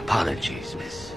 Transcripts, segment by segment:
Apologies, miss.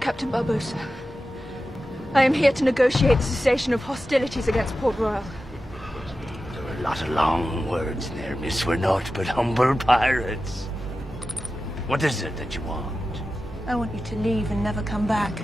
Captain Barbossa. I am here to negotiate the cessation of hostilities against Port Royal. There are a lot of long words in there, miss. We're not but humble pirates. What is it that you want? I want you to leave and never come back.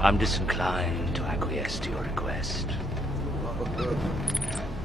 I'm disinclined to acquiesce to your request.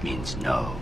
Means no.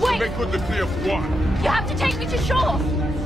Wait! Make good the clear for one. You have to take me to shore!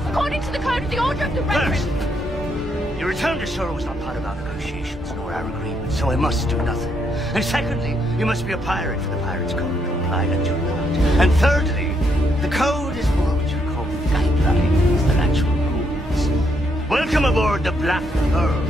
According to the code of the Order of the First, Reverend! your return to shore was not part of our negotiations nor our agreement, so I must do nothing. And secondly, you must be a pirate for the Pirates Code to apply, and you're not. And thirdly, the code is more what you call guidelines than actual rules. Welcome aboard the Black Pearl,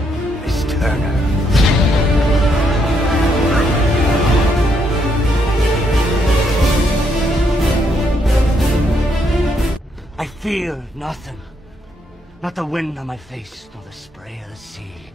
Miss Turner. Feel nothing. Not the wind on my face, nor the spray of the sea,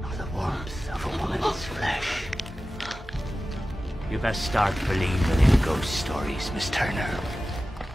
nor the warmth of a woman's flesh. You best start believing in ghost stories, Miss Turner.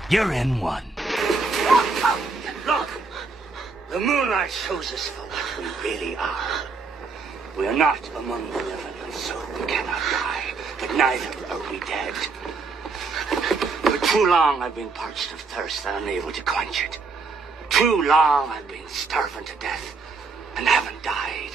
You're in one. Look! The moonlight shows us for what we really are. We are not among the living, and so we cannot die. But neither are we dead. For too long I've been parched of thirst and unable to quench it. Too long I've been starving to death and haven't died.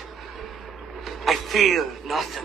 I feel nothing.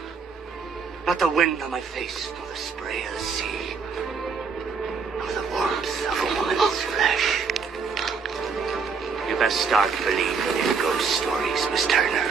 Not the wind on my face, nor the spray of the sea, nor the warmth of a woman's flesh. You best start believing in ghost stories, Miss Turner.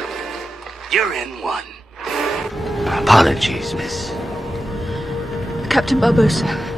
You're in one. Apologies, miss. Captain Barbossa.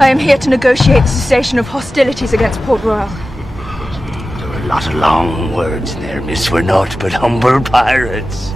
I am here to negotiate the cessation of hostilities against Port Royal. There are a lot of long words in there, miss. We're not but humble pirates.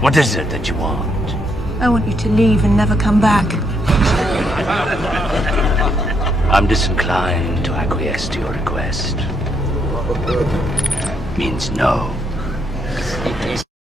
What is it that you want? I want you to leave and never come back. I'm disinclined to acquiesce to your request. Means no.